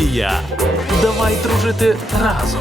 Голландія. Давай дружити разом.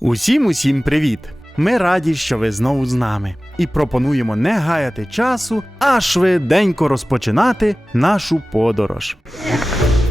Усім усім привіт! Ми раді, що ви знову з нами, і пропонуємо не гаяти часу, а швиденько розпочинати нашу подорож.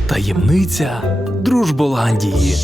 Таємниця Дружболандії.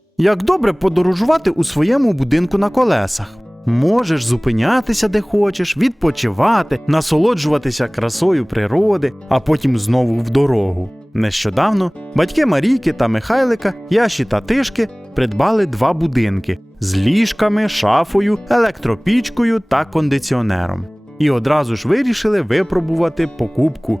Як добре подорожувати у своєму будинку на колесах. Можеш зупинятися де хочеш, відпочивати, насолоджуватися красою природи, а потім знову в дорогу. Нещодавно батьки Марійки та Михайлика, Яші та Тишки придбали два будинки з ліжками, шафою, електропічкою та кондиціонером. І одразу ж вирішили випробувати покупку,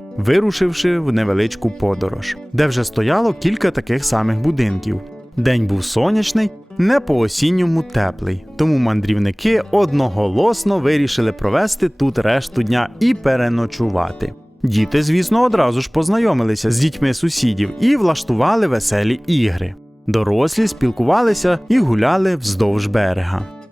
вирушивши в невеличку подорож, де вже стояло кілька таких самих будинків. День був сонячний, не по осінньому теплий, тому мандрівники одноголосно вирішили провести тут решту дня і переночувати. Діти, звісно, одразу ж познайомилися з дітьми сусідів і влаштували веселі ігри. Дорослі спілкувалися і гуляли вздовж берега.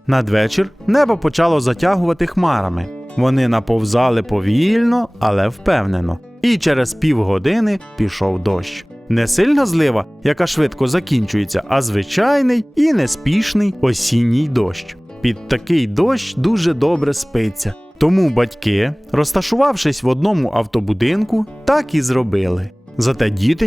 Надвечір небо почало затягувати хмарами. Вони наповзали повільно, але впевнено. І через півгодини пішов дощ. Не сильна злива, яка швидко закінчується, а звичайний і неспішний осінній дощ. Під такий дощ дуже добре спиться. Тому батьки, розташувавшись в одному автобудинку, так і зробили. Зате діти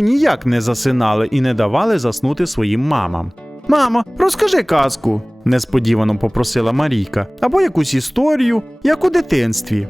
ніяк не засинали і не давали заснути своїм мамам. Мамо, розкажи казку, несподівано попросила Марійка, або якусь історію, як у дитинстві.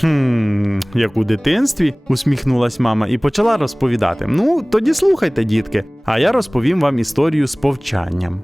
Хм, як у дитинстві, усміхнулась мама і почала розповідати. Ну, тоді слухайте, дітки, а я розповім вам історію з повчанням.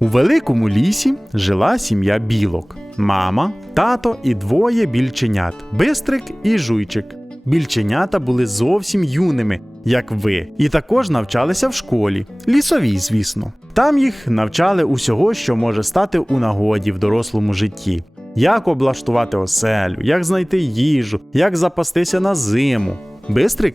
У великому лісі жила сім'я білок: мама, тато і двоє більченят Бистрик і жуйчик. Більченята були зовсім юними, як ви, і також навчалися в школі, лісовій, звісно. Там їх навчали усього, що може стати у нагоді в дорослому житті. Як облаштувати оселю, як знайти їжу, як запастися на зиму. Бистрик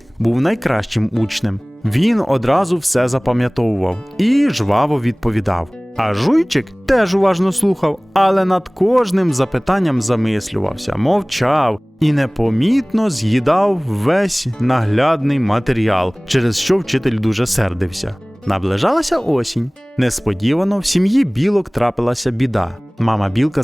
був найкращим учнем. Він одразу все запам'ятовував і жваво відповідав. А жуйчик теж уважно слухав, але над кожним запитанням замислювався, мовчав і непомітно з'їдав весь наглядний матеріал, через що вчитель дуже сердився. Наближалася осінь. Несподівано в сім'ї білок трапилася біда. Мама білка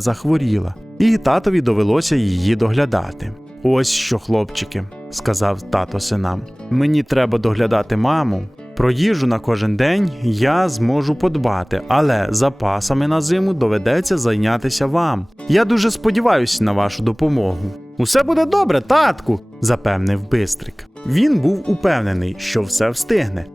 захворіла, і татові довелося її доглядати. Ось що, хлопчики, сказав тато синам. Мені треба доглядати маму. Про їжу на кожен день я зможу подбати, але запасами на зиму доведеться зайнятися вам. Я дуже сподіваюся на вашу допомогу. Усе буде добре, татку, запевнив Бистрик. Він був упевнений, що все встигне,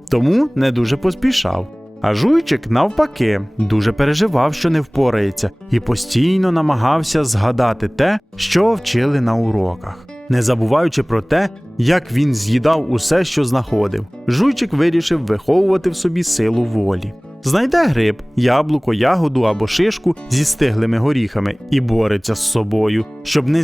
тому не дуже поспішав. А жуйчик, навпаки, дуже переживав, що не впорається, і постійно намагався згадати те, що вчили на уроках, не забуваючи про те, як він з'їдав усе, що знаходив. Жуйчик вирішив виховувати в собі силу волі. Знайде гриб, яблуко, ягоду або шишку зі стиглими горіхами і бореться з собою, щоб не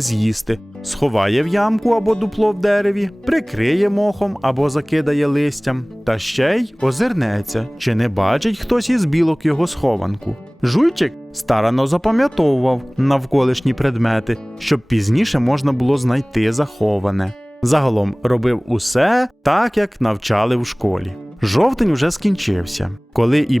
з'їсти. Сховає в ямку або дупло в дереві, прикриє мохом або закидає листям, та ще й озирнеться, чи не бачить хтось із білок його схованку. Жуйчик старано запам'ятовував навколишні предмети, щоб пізніше можна було знайти заховане. Загалом робив усе так, як навчали в школі. Жовтень уже скінчився, коли і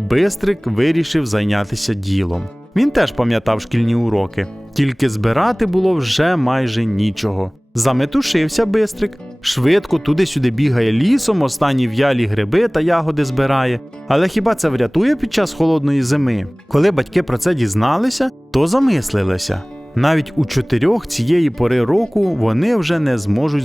Бистрик вирішив зайнятися ділом. Він теж пам'ятав шкільні уроки, тільки збирати було вже майже нічого. Заметушився Бистрик, швидко туди-сюди бігає лісом, останні в'ялі гриби та ягоди збирає. Але хіба це врятує під час холодної зими? Коли батьки про це дізналися, то замислилися. Навіть у чотирьох цієї пори року вони вже не зможуть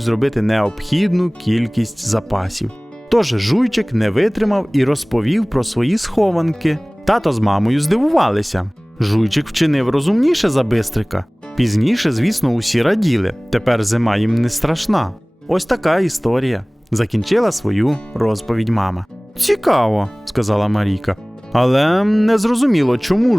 зробити необхідну кількість запасів. Тож жуйчик не витримав і розповів про свої схованки. Тато з мамою здивувалися. Жуйчик вчинив розумніше за бистрика. Пізніше, звісно, усі раділи. Тепер зима їм не страшна. Ось така історія. Закінчила свою розповідь мама. Цікаво, сказала Марійка. Але не зрозуміло, чому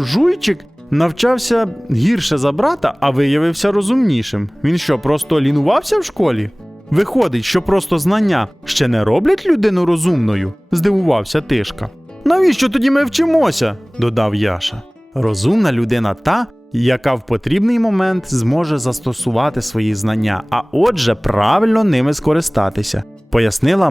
жуйчик навчався гірше за брата, а виявився розумнішим. Він що, просто лінувався в школі? Виходить, що просто знання ще не роблять людину розумною, здивувався Тишка. Навіщо тоді ми вчимося? додав Яша. Розумна людина та, яка в потрібний момент зможе застосувати свої знання, а отже, правильно ними скористатися. пояснила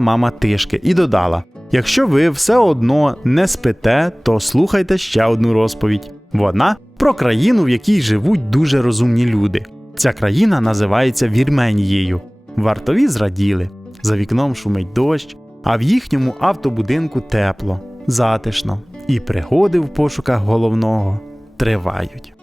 мама Тишки і додала: якщо ви все одно не спите, то слухайте ще одну розповідь. Вона про країну, в якій живуть дуже розумні люди. Ця країна називається Вірменією. Вартові зраділи. За вікном шумить дощ, а в їхньому автобудинку тепло, затишно, і пригоди в пошуках головного тривають.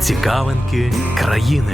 Цікавинки країни.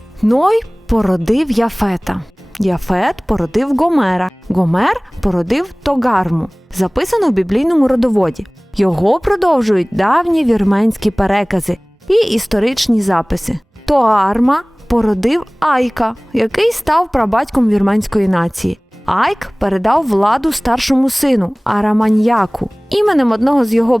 Ной породив Яфета. Яфет породив Гомера. Гомер породив Тогарму. Записано в біблійному родоводі. Його продовжують давні вірменські перекази і історичні записи. Тоарма породив Айка, який став прабатьком вірменської нації. Айк передав владу старшому сину Араманьяку. Іменем одного з його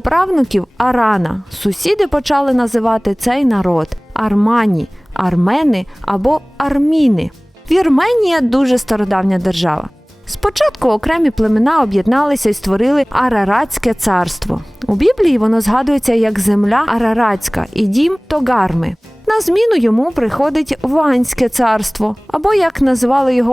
правнуків Арана. Сусіди почали називати цей народ Армані, Армени або Арміни. Вірменія дуже стародавня держава. Спочатку окремі племена об'єдналися і створили Араратське царство. У Біблії воно згадується як земля Араратська і дім Тогарми. На зміну йому приходить Ванське царство, або, як називали його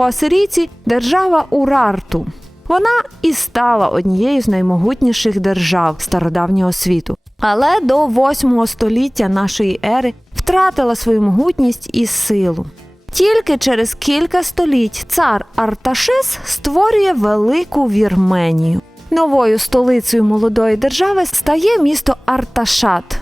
асирійці, держава Урарту. Вона і стала однією з наймогутніших держав стародавнього світу. Але до 8 століття нашої ери втратила свою могутність і силу. Тільки через кілька століть цар Арташес створює велику Вірменію. Новою столицею молодої держави стає місто Арташат,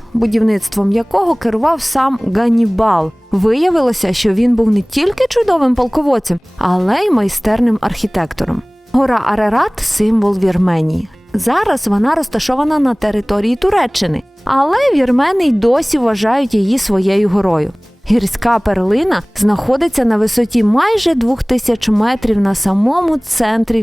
будівництвом якого керував сам Ганібал. Виявилося, що він був не тільки чудовим полководцем, але й майстерним архітектором. Гора Арарат символ Вірменії. Зараз вона розташована на території Туреччини, але вірмени й досі вважають її своєю горою. Гірська перлина знаходиться на висоті майже 2000 метрів на самому центрі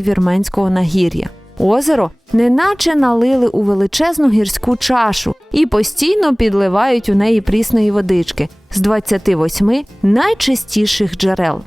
вірменського нагір'я. Озеро неначе налили у величезну гірську чашу і постійно підливають у неї прісної водички з 28 найчистіших джерел.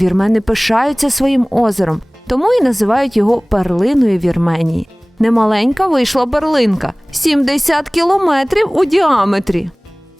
Вірмени пишаються своїм озером, тому і називають його перлиною Вірменії. Немаленька вийшла перлинка 70 кілометрів у діаметрі.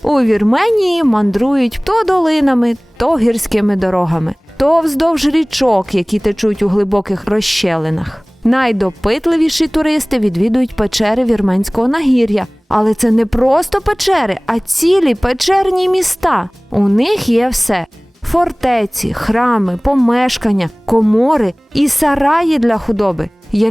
У Вірменії мандрують то долинами, то гірськими дорогами, то вздовж річок, які течуть у глибоких розщелинах. Найдопитливіші туристи відвідують печери вірменського нагір'я. Але це не просто печери, а цілі печерні міста. У них є все: фортеці, храми, помешкання, комори і сараї для худоби. Є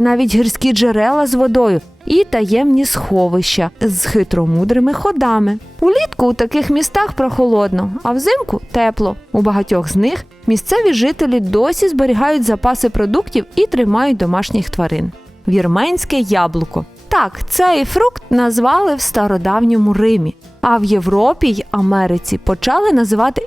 навіть гірські джерела з водою і таємні сховища з хитромудрими ходами. Улітку у таких містах прохолодно, а взимку тепло. У багатьох з них місцеві жителі досі зберігають запаси продуктів і тримають домашніх тварин. Вірменське яблуко. Так, цей фрукт назвали в стародавньому Римі, а в Європі й Америці почали називати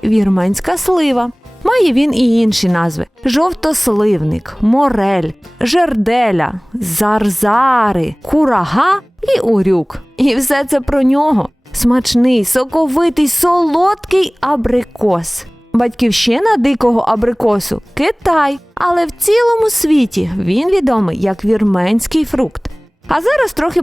вірменська слива. Має він і інші назви: жовтосливник, морель, жерделя, зарзари, курага і урюк. І все це про нього. Смачний, соковитий, солодкий абрикос. Батьківщина дикого абрикосу Китай, але в цілому світі він відомий як вірменський фрукт. А зараз трохи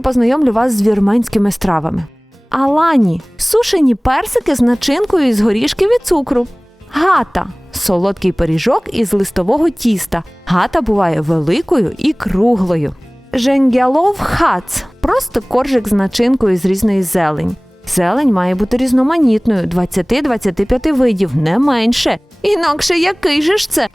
познайомлю вас з вірменськими стравами. Алані сушені персики з начинкою із горішків і цукру. Гата солодкий пиріжок із листового тіста. Гата буває великою і круглою. Женгялов хац просто коржик з начинкою з різної зелень. Зелень має бути різноманітною 20-25 видів, не менше. Інакше який же ж це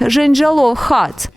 женджалов хац?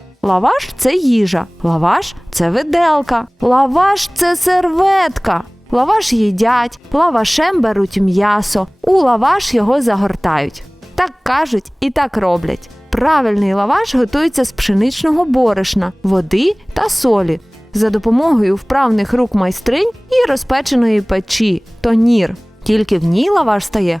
Лаваш це їжа, лаваш це виделка, лаваш це серветка. Лаваш їдять, лавашем беруть м'ясо, у лаваш його загортають. Так кажуть і так роблять. Правильний лаваш готується з пшеничного борошна, води та солі за допомогою вправних рук майстринь і розпеченої печі тонір. Тільки в ній лаваш стає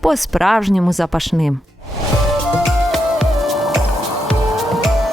по-справжньому запашним.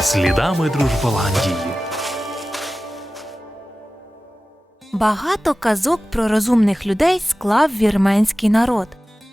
Слідами Дружболандії. Багато казок про розумних людей склав вірменський народ.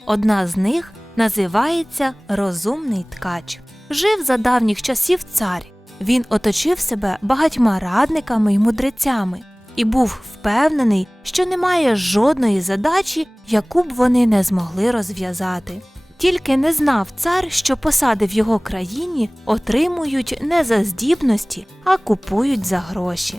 Одна з них називається Розумний ткач. Жив за давніх часів цар. Він оточив себе багатьма радниками й мудрецями і був впевнений, що немає жодної задачі, яку б вони не змогли розв'язати. Тільки не знав цар, що посади в його країні отримують не за здібності, а купують за гроші.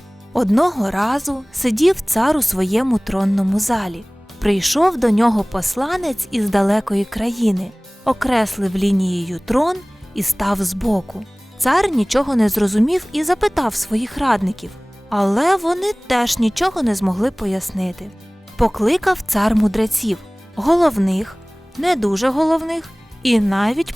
Одного разу сидів цар у своєму тронному залі. Прийшов до нього посланець із далекої країни, окреслив лінією трон і став збоку. Цар нічого не зрозумів і запитав своїх радників, але вони теж нічого не змогли пояснити. Покликав цар мудреців, головних, не дуже головних і навіть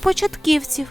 початківців.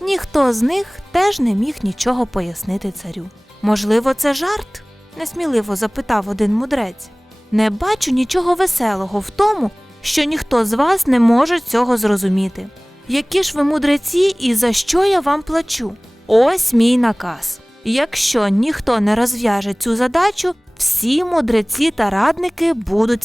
Ніхто з них теж не міг нічого пояснити царю. Можливо, це жарт? несміливо запитав один мудрець. Не бачу нічого веселого в тому, що ніхто з вас не може цього зрозуміти. Які ж ви мудреці і за що я вам плачу? Ось мій наказ. Якщо ніхто не розв'яже цю задачу, всі мудреці та радники будуть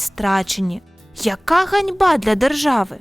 страчені. Яка ганьба для держави?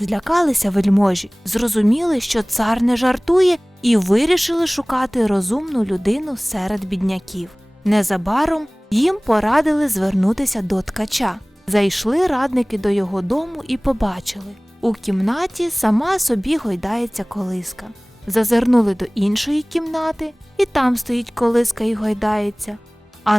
Злякалися вельможі, зрозуміли, що цар не жартує, і вирішили шукати розумну людину серед бідняків. Незабаром їм порадили звернутися до ткача. Зайшли радники до його дому і побачили. У кімнаті сама собі гойдається колиска. Зазирнули до іншої кімнати, і там стоїть колиска і гойдається, а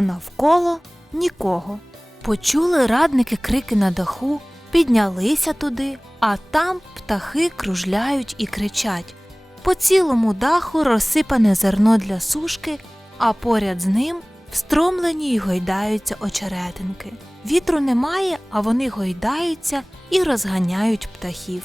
навколо нікого. Почули радники крики на даху, піднялися туди, а там птахи кружляють і кричать. По цілому даху розсипане зерно для сушки, а поряд з ним встромлені й гойдаються очеретинки. Вітру немає, а вони гойдаються і розганяють птахів.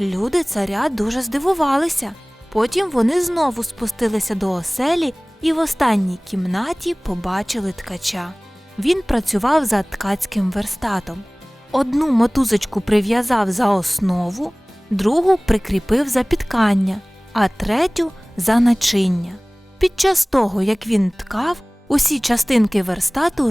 Люди царя дуже здивувалися. Потім вони знову спустилися до оселі і в останній кімнаті побачили ткача. Він працював за ткацьким верстатом. Одну мотузочку прив'язав за основу, другу прикріпив за підкання, а третю за начиння. Під час того, як він ткав, усі частинки верстату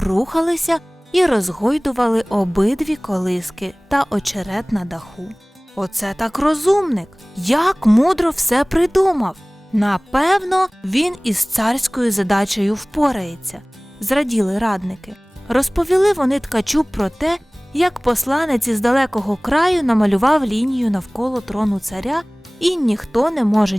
рухалися і розгойдували обидві колиски та очерет на даху. Оце так розумник. Як мудро все придумав. Напевно, він із царською задачею впорається, зраділи радники. Розповіли вони ткачу про те, як посланець із далекого краю намалював лінію навколо трону царя, і ніхто не може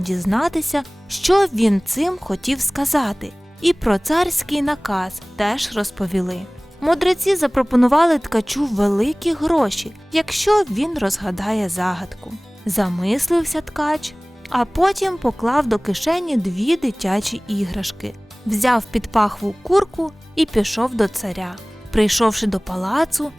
дізнатися, що він цим хотів сказати. І про царський наказ теж розповіли. Мудреці запропонували ткачу великі гроші, якщо він розгадає загадку. Замислився ткач, а потім поклав до кишені дві дитячі іграшки, взяв під пахву курку і пішов до царя. Прийшовши до палацу,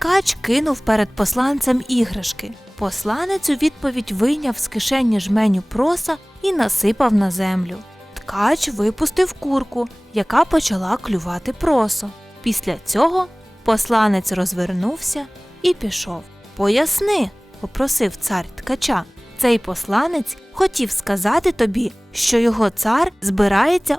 ткач кинув перед посланцем іграшки. Посланець у відповідь вийняв з кишені жменю проса і насипав на землю. Ткач випустив курку, яка почала клювати просо. Після цього посланець розвернувся і пішов. Поясни, попросив цар ткача. Цей посланець хотів сказати тобі, що його цар збирається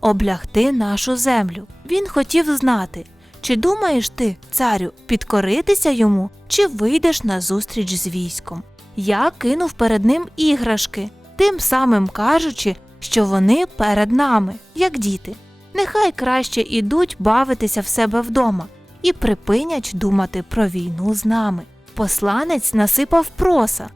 облягти нашу землю. Він хотів знати, чи думаєш ти, царю, підкоритися йому, чи вийдеш на зустріч з військом. Я кинув перед ним іграшки, тим самим кажучи, що вони перед нами, як діти. Нехай краще ідуть бавитися в себе вдома і припинять думати про війну з нами. Посланець насипав проса,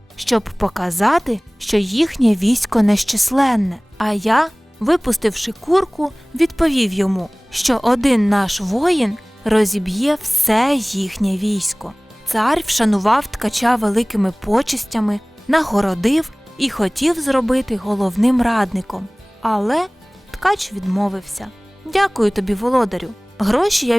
щоб показати, що їхнє військо нещисленне. А я, випустивши курку, відповів йому, що один наш воїн розіб'є все їхнє військо. Цар вшанував ткача великими почестями, нагородив і хотів зробити головним радником. Але ткач відмовився. Дякую тобі, володарю. Гроші я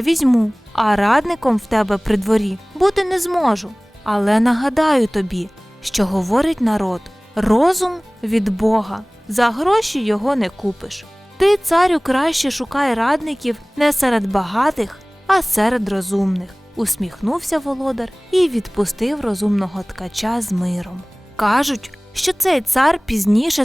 візьму, а радником в тебе при дворі бути не зможу. Але нагадаю тобі, що говорить народ розум від Бога, за гроші його не купиш. Ти, царю, краще шукай радників не серед багатих, а серед розумних, усміхнувся володар і відпустив розумного ткача з миром. Кажуть, що цей цар пізніше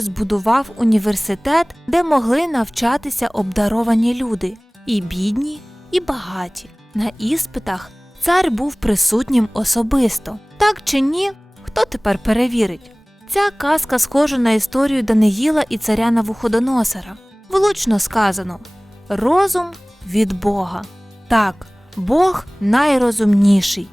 збудував університет, де могли навчатися обдаровані люди, і бідні, і багаті. На іспитах цар був присутнім особисто. Так чи ні, хто тепер перевірить? Ця казка схожа на історію Даниїла і царя Навуходоносора. Влучно сказано розум від Бога. Так, Бог найрозумніший.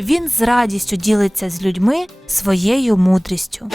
Він з радістю ділиться з людьми своєю мудрістю.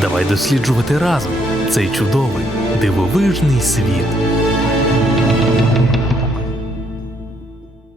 Давай досліджувати разом цей чудовий дивовижний світ.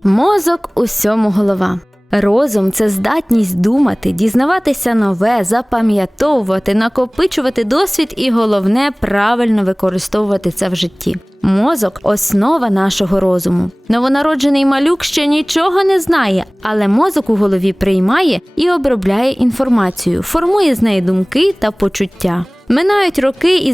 Мозок усьому голова. Розум це здатність думати, дізнаватися нове, запам'ятовувати, накопичувати досвід і головне правильно використовувати це в житті. Мозок основа нашого розуму. Новонароджений малюк ще нічого не знає, але мозок у голові приймає і обробляє інформацію, формує з неї думки та почуття. Минають роки, і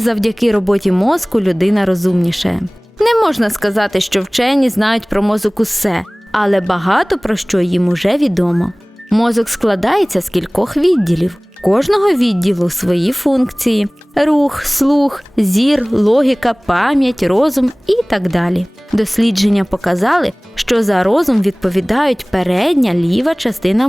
завдяки роботі мозку людина розумніше. Не можна сказати, що вчені знають про мозок усе, але багато про що їм уже відомо. Мозок складається з кількох відділів. Кожного відділу свої функції: рух, слух, зір, логіка, пам'ять, розум і так далі. Дослідження показали, що за розум відповідають передня ліва частина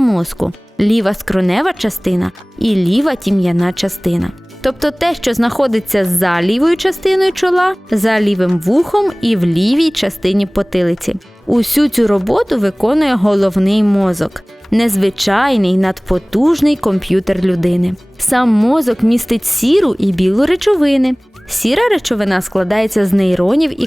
мозку, ліва скронева частина і ліва тім'яна частина. Тобто те, що знаходиться за лівою частиною чола, за лівим вухом і в лівій частині потилиці. Усю цю роботу виконує головний мозок, незвичайний надпотужний комп'ютер людини. Сам мозок містить сіру і білу речовини. Сіра речовина складається з нейронів і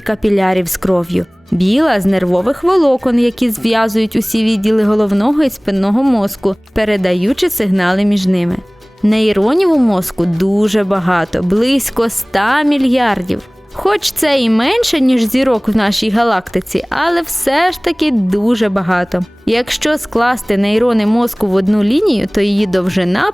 капілярів з кров'ю, біла з нервових волокон, які зв'язують усі відділи головного і спинного мозку, передаючи сигнали між ними. Нейронів у мозку дуже багато, близько 100 мільярдів. Хоч це і менше, ніж зірок в нашій галактиці, але все ж таки дуже багато. Якщо скласти нейрони мозку в одну лінію, то її довжина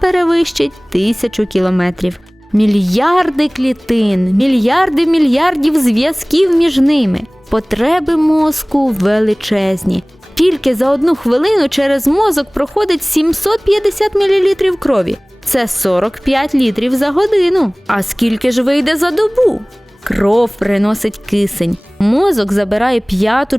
перевищить тисячу кілометрів. Мільярди клітин, мільярди мільярдів зв'язків між ними. Потреби мозку величезні. Тільки за одну хвилину через мозок проходить 750 мл крові. Це 45 літрів за годину. А скільки ж вийде за добу? Кров приносить кисень. Мозок забирає п'яту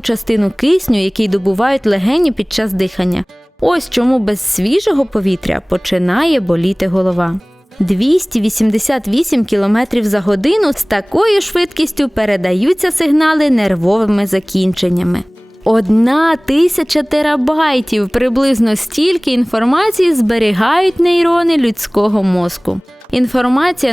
частину кисню, який добувають легені під час дихання. Ось чому без свіжого повітря починає боліти голова. 288 км за годину з такою швидкістю передаються сигнали нервовими закінченнями. Одна тисяча терабайтів приблизно стільки інформації зберігають нейрони людського мозку. Інформація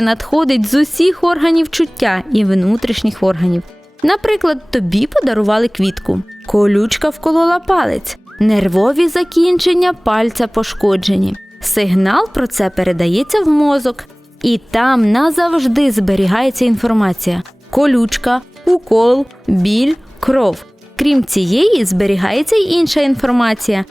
надходить з усіх органів чуття і внутрішніх органів. Наприклад, тобі подарували квітку, колючка вколола палець, нервові закінчення пальця пошкоджені. Сигнал про це передається в мозок, і там назавжди зберігається інформація: колючка, укол, біль, кров. Крім цієї, зберігається й інша інформація: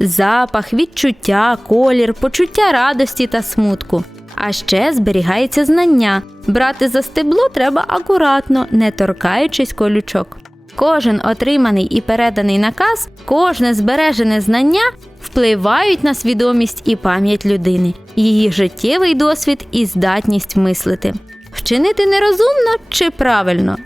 запах, відчуття, колір, почуття радості та смутку. А ще зберігається знання. Брати за стебло треба акуратно, не торкаючись колючок. Кожен отриманий і переданий наказ, кожне збережене знання впливають на свідомість і пам'ять людини, її життєвий досвід і здатність мислити. Вчинити нерозумно чи правильно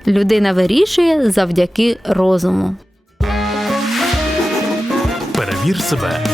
людина вирішує завдяки розуму. Перевір себе.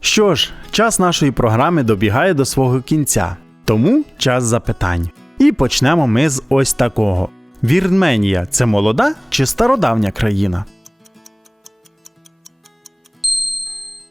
Що ж, час нашої програми добігає до свого кінця, тому час запитань. І почнемо ми з ось такого: Вірменія це молода чи стародавня країна?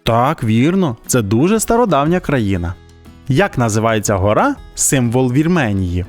Так, вірно, це дуже стародавня країна. Як називається гора, символ Вірменії?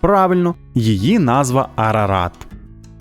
Правильно, її назва Арарат.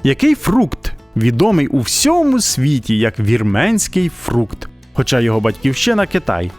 Який фрукт відомий у всьому світі як вірменський фрукт, хоча його батьківщина Китай?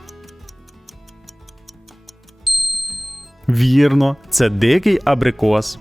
Вірно, це дикий абрикос.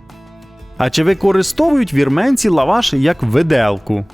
А чи використовують вірменці лаваш як виделку?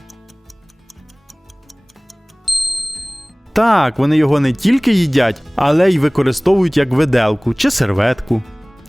Так, вони його не тільки їдять, але й використовують як виделку чи серветку.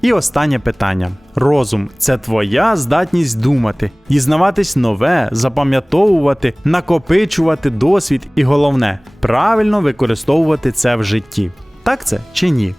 І останнє питання: розум це твоя здатність думати, дізнаватись нове, запам'ятовувати, накопичувати досвід і головне правильно використовувати це в житті. Так це чи ні?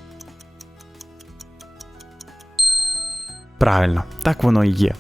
Правильно, так воно і є.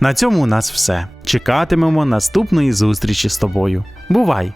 На цьому у нас все. Чекатимемо наступної зустрічі з тобою. Бувай!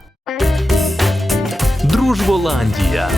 Дружболандія.